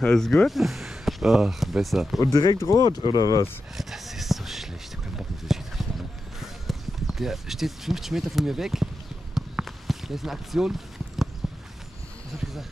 Alles gut? Ach, besser. Und direkt rot, oder was? Das ist so schlecht. Ich hab keinen Bock mit so Schiedsrichter. Ne? Der steht 50 Meter von mir weg. Der ist in Aktion. Was hab ich gesagt?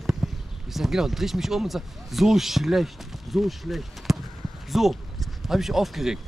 Ich sag, genau, dreh ich mich um und sag, so schlecht, so schlecht. So, habe ich aufgeregt.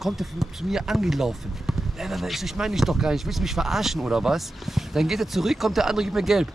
Kommt er von- zu mir angelaufen. Nein, nein, nein, ich, ich meine dich doch gar nicht. Willst du mich verarschen oder was? Dann geht er zurück, kommt der andere, gibt mir gelb.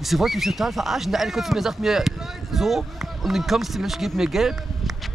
Ich so, wollte mich total verarschen. Der eine kommt zu mir, sagt mir so und dann kommst du Mensch, gib mir gelb.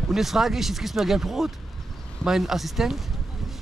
Und jetzt frage ich, jetzt gibst du mir gelb-rot. Mein Assistent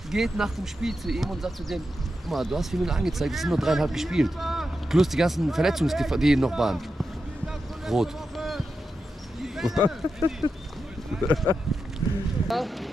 geht nach dem Spiel zu ihm und sagt zu dem, guck mal, du hast vier Minuten angezeigt, es sind nur dreieinhalb gespielt. Plus die ganzen Verletzungsgefahren, die noch waren. Rot.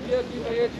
Hier gehen wir jetzt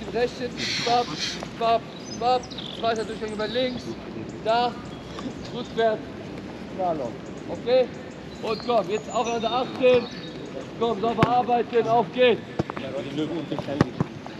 den rechten, bap, bap, bap, zweiter Durchgang über links, da, rückwärts, Slalom. Okay? Und komm, jetzt auch an der 18. Komm, sauber arbeiten, auf geht's.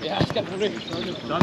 Ja, ist kein Problem. Dann,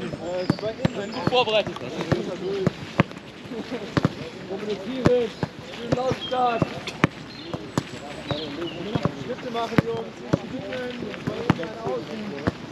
wenn du vorbereitet bist. Kommunizieren, schön lautstark. Schritte machen, Jungs. Schritte nach außen.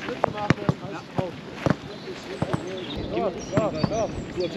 Schritte machen. Okay.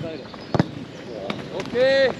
Schnelle An Okay.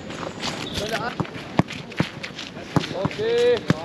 Ok.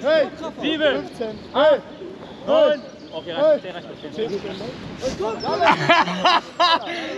6, 7, 8, 9. Okay, der reicht mit 10.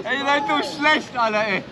ey, ihr seid so schlecht, Alter, ey.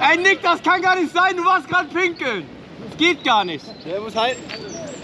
Ey, Nick, das kann gar nicht sein, du warst gerade pinkeln. Das geht gar nicht. Der muss halten.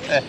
Äh.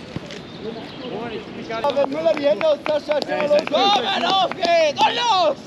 Wenn Müller die Hände aus der Tasche hat, ja, los. Komm, auf geht's! Und los!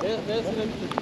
Wer, ist denn?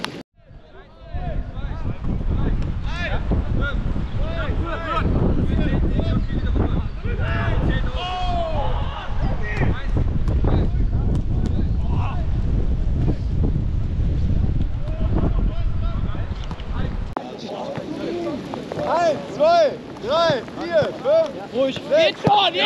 Ruhig. Geht schon, ja!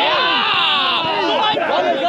Alles.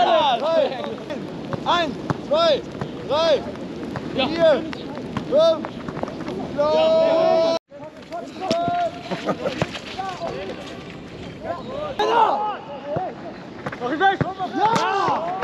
Eins, zwei, drei, vier, fünf. Los! Noch ein Weg! Ja!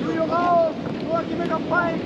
Julio raus! Joachim mit auf Fein!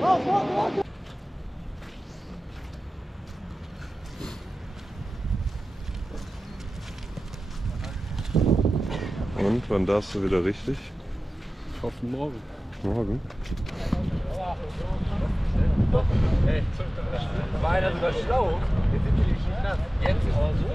Raus, raus, raus! Und wann darfst du wieder richtig? Ich hoffe morgen. Morgen? War einer sogar schlau. Jetzt sind die nicht nass. Jetzt ist aber so.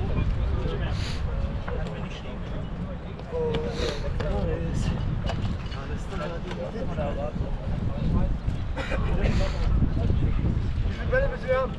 Wie viele Bälle müssen wir haben?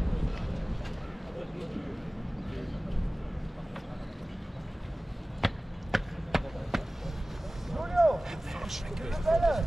Julio! Wie viele Bälle?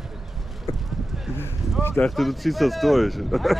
Ich dachte, du ziehst das durch. Bevor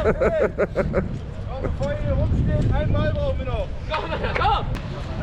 ihr hier rumsteht, einen Ball brauchen wir noch. Komm!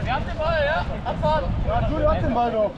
Wir haben den Ball, ja? Abfahren! Ja, Julio hat den Ball noch.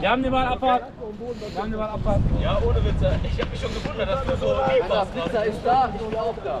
Wir haben den Ball Abfahrt. Wir haben den Ball Abfahrt. Ja, ohne Witze. Ich hab mich schon gewundert, dass du so Alter, Pizza ist da, ich bin auch da.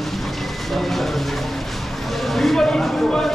Los,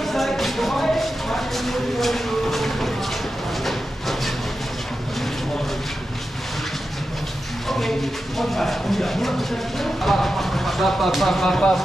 Papp, papp, papp, papp, papp.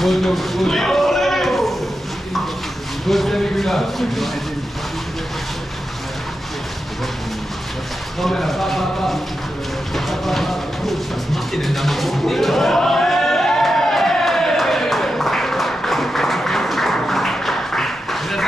Gut, Jungs, gut. Gut, sehr regulär. Komm her,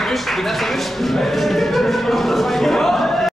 papp, papp, papp.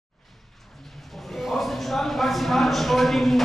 Außenstand, maximal beschleunigen.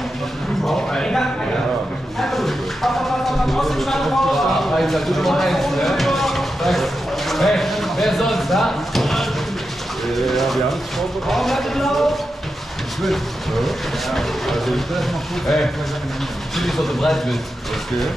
Außenstand raus. Alter, du Nummer eins, ne? Hey, wer sonst, da? Ja, wir haben es vorbereitet. Hey, Chili so bereit wird. Okay.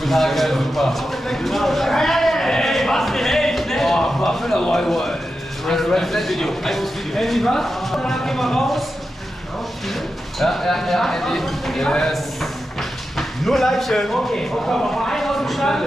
Guten Tag, ey, super. Hey, was die Hälfte? Oh, Waffel, aber, Red Red Flat Video. Andy, was? Danach gehen wir raus. Ja, ja, ja, Andy. Yes. Nur Leibchen. Okay, komm, noch ein aus dem Stand.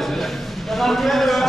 Danach gehen wir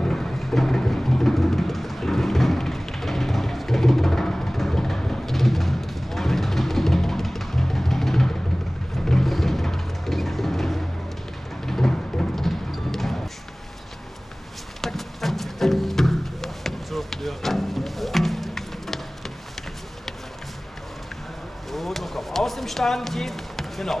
komm. Aus dem Stand, je, genau.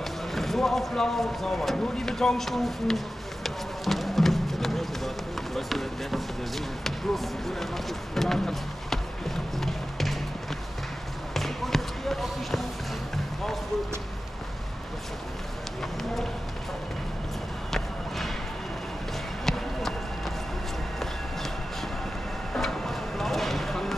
Nur auf blau, sauber. Nur die Betonstufen.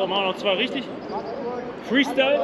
So, machen wir noch zwei richtig. Freestyle.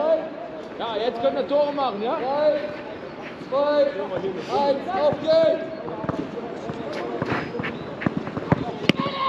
Ja, jetzt können wir Tore machen, ja? Drei, zwei, eins, auf geht's!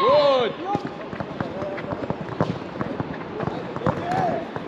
Gut!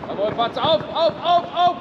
Jawohl, pass auf, auf, auf, auf!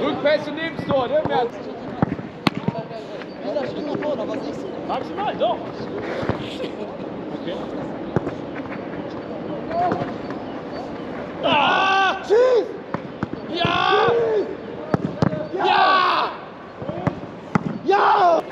Rückpässe neben das Tor, ne? Merz? Maximal, doch. Ja! Schieß! Ja! Ja! Ja!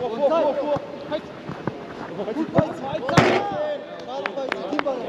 Vor, vor, vor, vor! Halt! Gut, bei zwei, zwei! Warte, bei zwei, Kimball!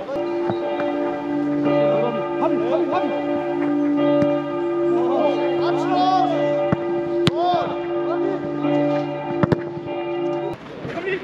Hab ihn, hab ihn, hab ihn! Abschluss! Komm hin!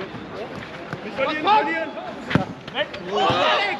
Wir verlieren, verlieren! Weg!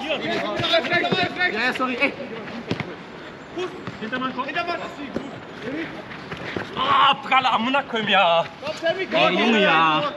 Ja, ja, sorry, ey. Hintermann, komm. Hintermann. Ah, pralle am Monaco, ja. Oh, Junge, ja.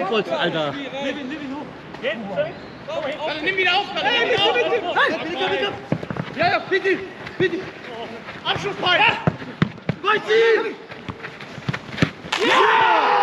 Hochholz, Alter. Nimm ihn, nimm ihn hoch. Geht, Nimm ihn auf, Hey, bitte, bitte. bitte, bitte. Ja, ja, bitte, bitte. Abschlussball. Durchziehen. Ja,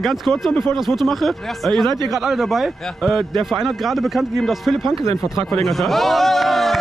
ganz kurz noch, bevor ich das Foto mache. Äh, ihr seid hier gerade alle dabei. Äh, der Verein hat gerade bekannt gegeben, dass Philipp Hanke seinen Vertrag verlängert hat.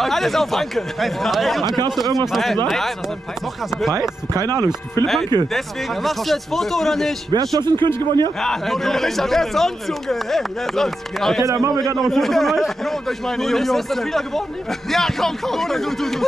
Alles auf Anke! Anke! Hast du irgendwas dazu gesagt? Peis? Keine Ahnung, Philipp Hanke. Deswegen. Machst du jetzt Foto oder nicht? Wer ist Torschützenkönig geworden hier? Wer sonst, Junge? Hey, wer sonst? Okay, dann machen wir gerade noch ein Foto von euch. Ich meine, ist das wieder geworden? Ja, komm, komm, du, du, du.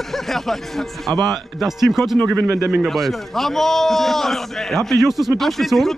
Aber das Team konnte nur gewinnen, wenn Demming dabei ist. Vamos! Habt ihr Justus mit durchgezogen?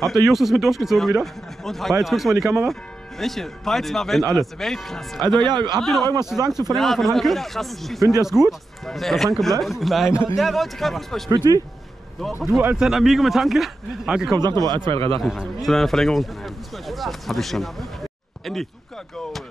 Habt ihr Justus mit durchgezogen wieder? Weil jetzt guckst du mal in die Kamera. Welche? Peitz war. Weltklasse. Weltklasse. Also ja, habt ihr noch irgendwas zu sagen zur Verlängerung von Hanke? Findet ihr das gut, dass Hanke bleibt? Der wollte kein Fußball spielen. Pütti? Du als dein Amigo mit Hanke? Hanke, komm, sag doch mal ein, zwei, drei Sachen zu deiner Verlängerung. Hab ich schon. Andy,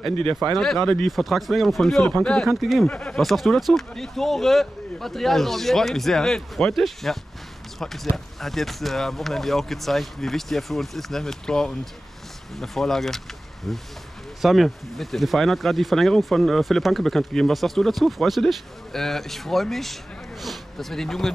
Andy, der Verein hat gerade die Vertragsverlängerung von Philipp Hanke bekannt gegeben. Was sagst du dazu? Die Tore, Material Das freut mich sehr. Freut dich? Ja, das freut mich sehr. Hat jetzt äh, am Wochenende auch gezeigt, wie wichtig er für uns ist, ne? mit Tor und mit einer Vorlage. Samir, der Verein hat gerade die Verlängerung von äh, Philipp Hanke bekannt gegeben. Was sagst du dazu? Freust du dich? Äh, ich freue mich, dass wir den Jungen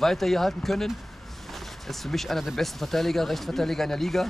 weiter hier halten können. Er ist für mich einer der besten Verteidiger, Rechtsverteidiger in der Liga.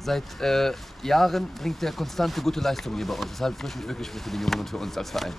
Seit äh, Jahren bringt er konstante gute Leistungen hier bei uns. Deshalb freue ich mich wirklich für den Jungen und für uns als Verein.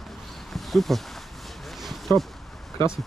Super. Top. Klasse.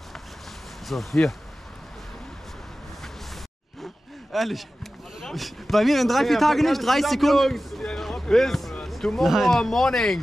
So, hier. Ehrlich. Bei mir in drei, vier Tagen nicht, 30 Sekunden. Bis tomorrow morning.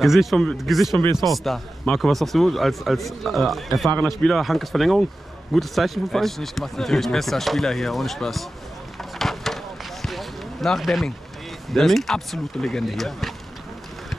Gesicht vom, Gesicht vom WSV. Marco, was sagst du als, als äh, erfahrener Spieler? Hankes Verlängerung? Gutes Zeichen vom Hätte Verein? ich nicht gemacht, natürlich bester Spieler hier, ohne Spaß. Nach Demming. Demming? Absolute Legende hier.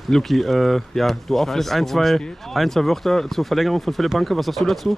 Luki, äh, ja, du auch vielleicht ein, zwei, ein, zwei Wörter zur Verlängerung von Philipp Hanke. Was sagst du dazu?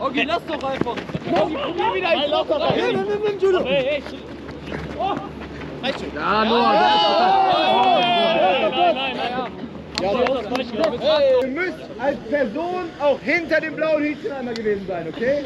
Okay, lass doch einfach. Ihr müsst als Person auch hinter dem blauen Hütchen einmal gewesen sein, okay?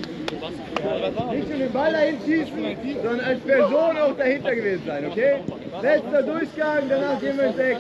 Nicht nur den Ball dahin schießen, sondern als Person auch dahinter gewesen sein, okay? Letzter Durchgang, danach gehen wir ins Eck.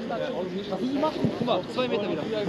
So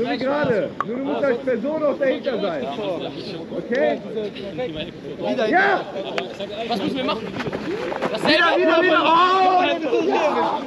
wie gerade. Nur du musst als Person auch dahinter sein. Okay? Ja! Was müssen wir machen? Wieder, wieder, wieder! Oh!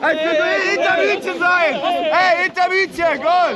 Als Person hinter Hütchen sein! Hey, hinter Hütchen, Goal!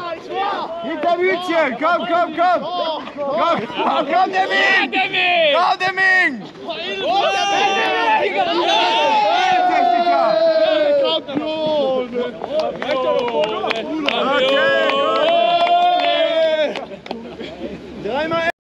Hinter Hütchen, komm, komm, komm! Komm, komm, komm, der Ming! Komm, der Ming! Dreimal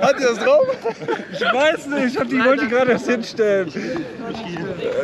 Hat ihr das drauf? Ich weiß nicht, ich die wollte gerade erst hinstellen.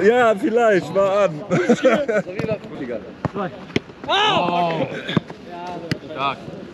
Ja, vielleicht, mal an.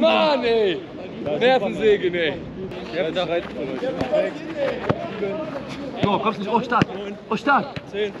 Mann, ey! Nervensäge, ey! So, kommst nicht. Oh, stark. Oh, stark. 10,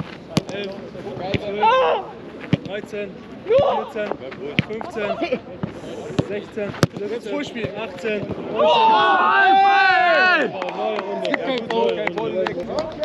11, 12, 13, 14, 15, 16, 17, 18, 19.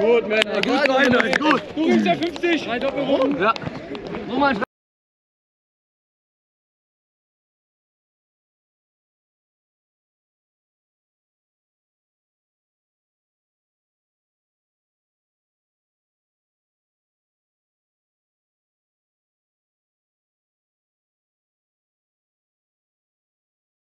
Gut, Männer. Gut, Leute. Gut. 50. Drei Doppelrunden. Ja. So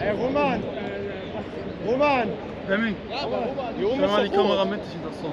Ey, Roman! Roman! Fleming! Stell mal die Kamera mit, ich das so.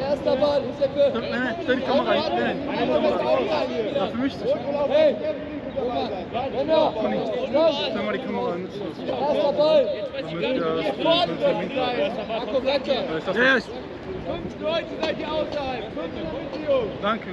Erster Ball, Giuseppe. Nein, nein, stell die Kamera hin. Nein, nein, die Kamera. Ja, für mich. Hey. Männer. Stell mal die Kamera hin. Erster Ball. Damit mit Marco Blanca. Ist das Ja, was? Fünf Leute seid ihr außerhalb. Fünf Jungs. Danke.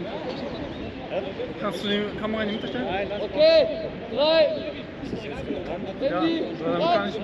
Kannst du die Kamera in die Mitte stellen? Nein, Okay. Drei. Ja, Handy. dann kann ich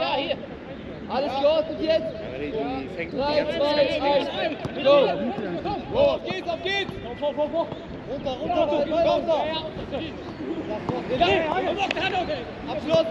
Ja, hier. Alles geordnet jetzt? 3, 2, 1, go! Auf geht's, auf geht's! Runter, runter, runter, runter! Abschluss!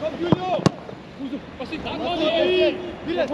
Komm, Julio! Was liegt da? Wieder!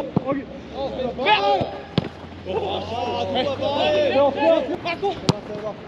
Wer? Marco!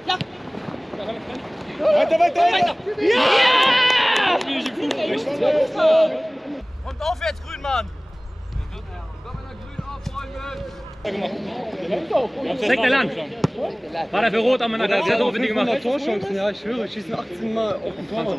Ja! Weiter, weiter, weiter! Kommt aufwärts, Grünmann! Sektor Land. War der für Rot, aber der hat auch die gemacht. Torchancen, ja, ich höre, schießen 18 Mal auf den Torwart.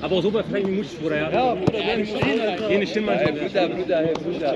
Aber auch super, vielleicht muss Bruder, ja. Ja, Bruder, Hier eine Stimme. Bruder, Bruder, hey, Bruder.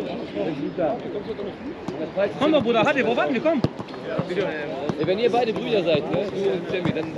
Komm doch, Bruder, Hadi, wo warten wir? Komm. Ey, wenn ihr beide Brüder seid, ne? Du und Sammy, dann.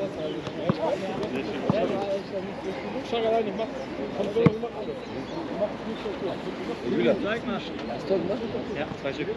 Brüder. Hast du toll gemacht? Ja, zwei Stück.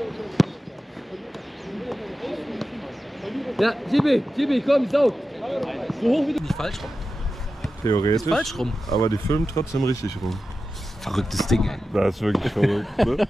Ja, Tibi, Tibi, komm, saug. So hoch wie du. Nicht falsch rum. Theoretisch. Falsch rum. Aber die filmen trotzdem richtig rum. Verrücktes Ding, ey. Das ist wirklich verrückt, ne?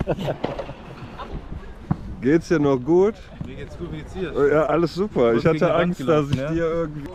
Geht's dir noch gut? Mir geht's gut, wie geht's dir? Ja, alles super. Ich hatte Angst, dass ich ja? dir irgendwie.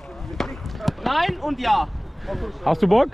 Nein und ja. Hast du Bock?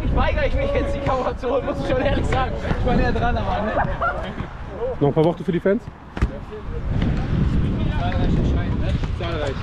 Eigentlich weigere ich mich jetzt, die Kamera zu holen, muss ich schon ehrlich sagen. Ich war näher dran, aber ne? Noch ein paar Worte für die Fans? Zahlreich.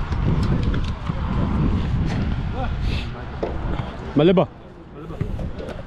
Malibba.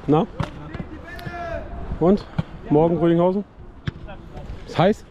Na? Und? Morgen Rödinghausen? Ist heiß?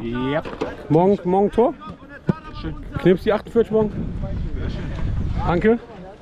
Ja. Morgen, morgen Tor? Knipst die 48 morgen? Anke?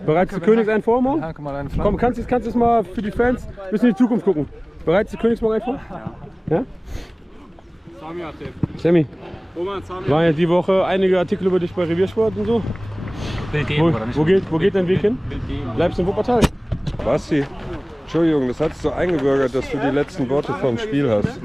Bereits die Königsei vor morgen? Danke mal eine Komm, kannst du kannst mal für die Fans ein bisschen in die Zukunft gucken? Bereits die Königsmorgen vor? Ja. Sami hat den. Sammy, Roman, Sami. waren ja die Woche einige Artikel über dich bei Reviersport und so. Geben, Wo, oder nicht? wo, geht, wo geht dein Weg hin? Bleibst du in Wuppertal? Basti, Entschuldigung, das hat sich so eingebürgert, dass du die letzten Worte vom Spiel hast.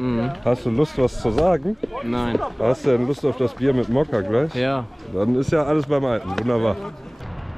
Hast du Lust, was zu sagen? Nein. Hast du denn Lust auf das Bier mit Mokka gleich? Ja. Dann ist ja alles beim Alten. Wunderbar.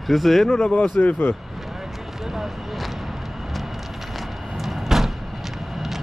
Kriegst du hin oder brauchst du Hilfe? Ich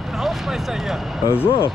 bin Hausmeister hier. Also,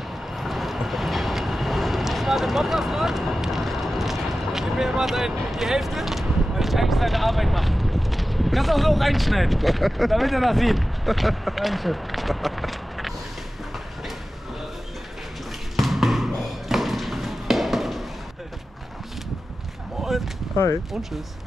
Ich war den Bocker fragen. Gib mir immer sein, die Hälfte, weil ich eigentlich seine Arbeit mache. Kannst auch so reinschneiden, damit er das sieht. Dankeschön. Hi. Und tschüss.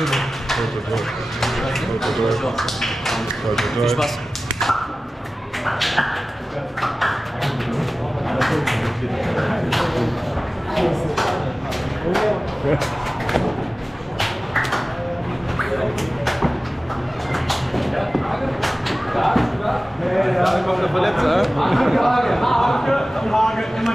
Viel Spaß.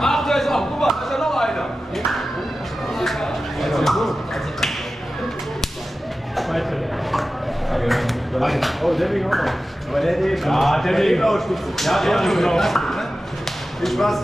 Ach, da ist auch, guck mal, da ist ja noch einer. Oh, der wegen auch noch. Aber der schon. Ja, der wegen auch Spitze. Ja, der hat genau. Viel Spaß.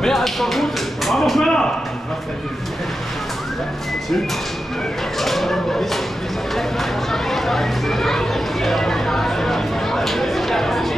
Mehr als vermutet. Vamos, schneller!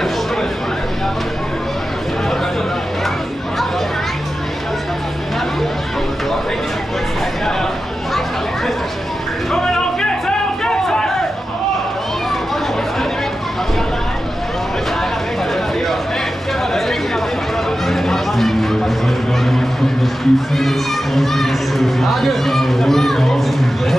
Komm,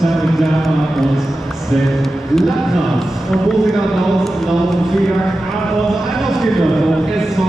Tarin Dama und Sven Landgras. Und draußen laufen, Dank an unsere Einlaufkinder vom SV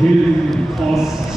Hilden Ost.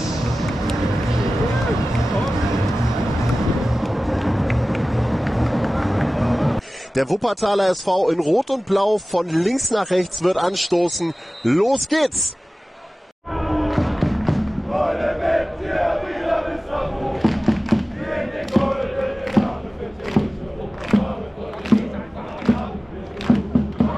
Der Wuppertaler SV in Rot und Blau von links nach rechts wird anstoßen. Los geht's!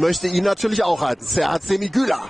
Und möchte ihn natürlich auch halten. Serhat Semigüla.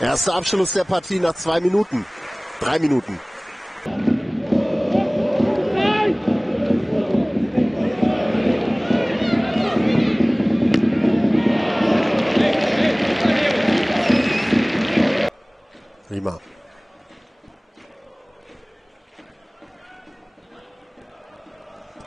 Erster Abschluss der Partie nach zwei Minuten. Drei Minuten. Prima.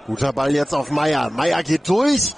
Guter Ball jetzt auf Meier. Meier geht durch.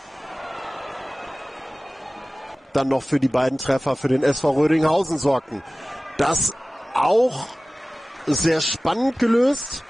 Dann noch für die beiden Treffer für den SV Rödinghausen sorgten. Das auch sehr spannend gelöst.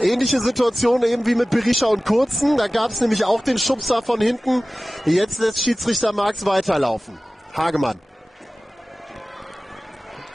Ähnliche Situation eben wie mit Berisha und Kurzen. Da gab es nämlich auch den Schubser von hinten. Jetzt lässt Schiedsrichter Marx weiterlaufen. Hagemann.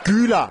Güler.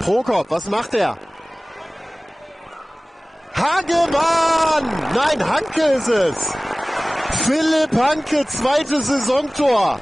Prokop, was macht er? Hagemann! Nein, Hanke ist es. Philipp Hanke, zweites Saisontor.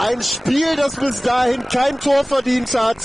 Ein Spiel, das bis dahin kein Tor verdient hat.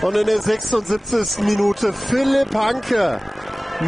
Und in der 76. Minute Philipp Hanke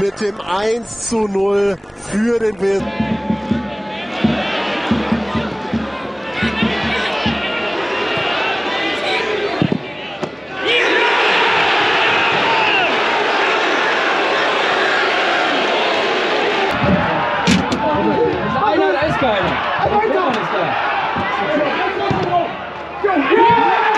mit dem 1 zu 0 für den WSV.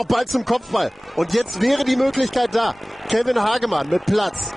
Auch bald zum Kopfball. Und jetzt wäre die Möglichkeit da. Kevin Hagemann mit Platz.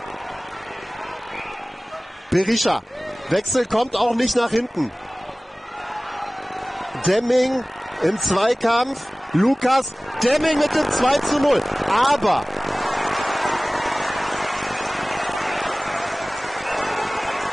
Berisha. Wechsel kommt auch nicht nach hinten. Demming im Zweikampf. Lukas Demming mit dem 2 zu 0. Aber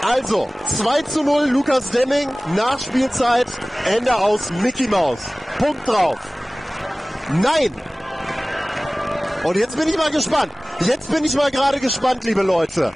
Also, 2 zu 0 Lukas Demming, Nachspielzeit, Ende aus Mickey Maus. Punkt drauf. Nein! Und jetzt bin ich mal gespannt. Jetzt bin ich mal gerade gespannt, liebe Leute.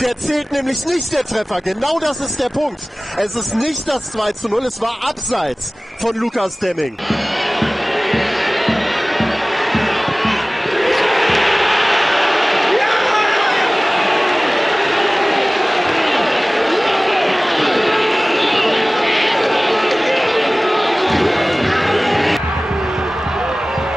Der zählt nämlich nicht der Treffer. Genau das ist der Punkt. Es ist nicht das 2 zu 0, es war abseits von Lukas Demming.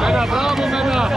Männer, bravo, Männer!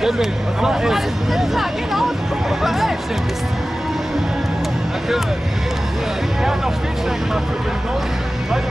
Himmel! Er hat noch Spielstellen gemacht für den Weiter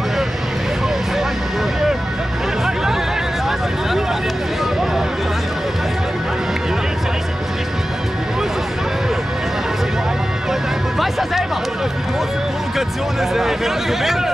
Weiß er selber. Die große Provokation ist, ey, wenn du gewinnst.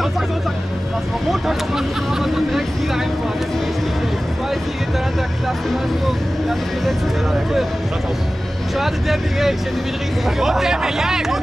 Samstag, Sonntag. Montag kommt man aber dann direkt wieder einfahren. Zwei Siege hintereinander, klasse Leistung. Dann ist die letzte Minute. Schade, Demming, ey. Ich hätte mich riesig gefreut. Gut, Demming, ja, gut,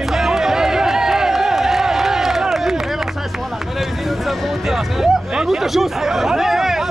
Männer, wir sehen uns am Montag. ne? War ein guter Schuss. Männer,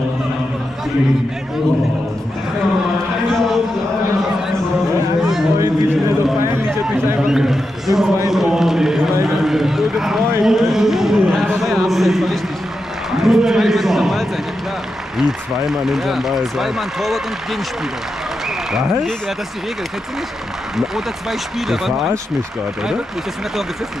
Wie zweimal hinterm Ball. Zweimal Torwart und Gegenspieler. Was? Die Regel, ja, das ist die Regel, kennst du nicht? Oder zwei Spieler. Du verarscht mich gerade, Nein, oder? wirklich, deswegen hat er auch gepfiffen.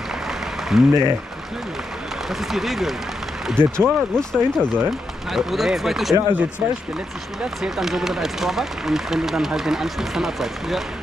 Nee. Das ist die Regel. Der Torwart muss dahinter sein? Oder Nee, zweiter der- Ja, also zwei Der letzte Spieler zählt dann so gesagt als Torwart und wenn du dann halt den anspielst, dann abseits.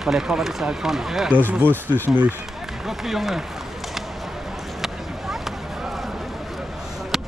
Weil der Torwart ist ja halt vorne. Das wusste ich nicht. Rücke, Junge.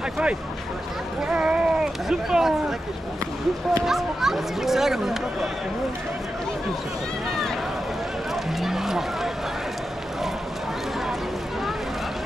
High five. Wow, super. Jetzt kriegst du Ärger.